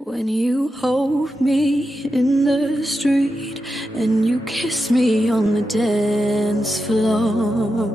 When you hold me in the street and you kiss me on the dance floor.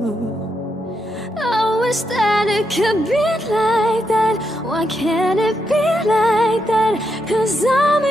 Oh, I wish that it could be like that. Why can't it be like that? Cause I'm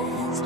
yours.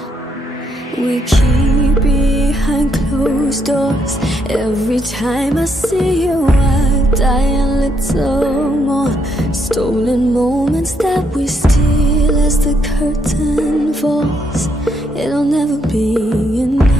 We keep behind closed doors. Every time I see you, I die little more. Stolen moments that we steal as the curtain falls. It'll never be enough.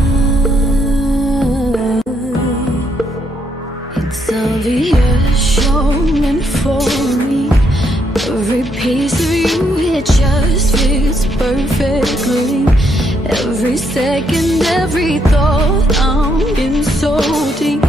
It's obvious you're meant for me. Every piece of you, it just fits perfectly. Every second, every thought, I'm in so deep.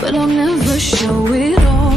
But I'll never show it on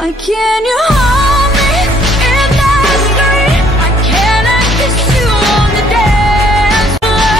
Why can't you hold me in the street? Why can't I kiss you on the dance floor?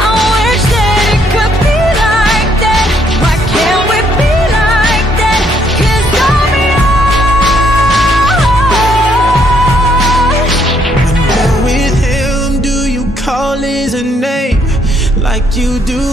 I wish that it could be like that. Why can't we be like that? Cause I'm yours. with him, do you call his name like you do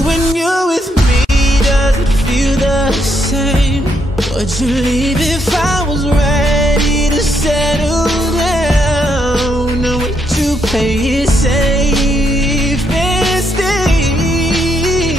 Would you leave if I was ready to settle down? Or would you play it safe and stay?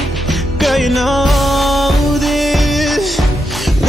Girl, you know this.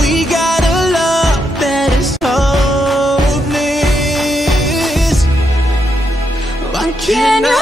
We got a love that is hopeless. Why Can you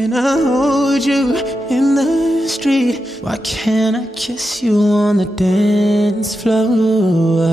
Can I hold you in the street? Why can't I kiss you on the dance floor?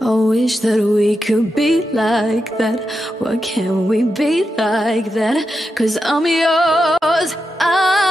I wish that we could be like that. Why can't we be like that? Cause I'm yours. I'm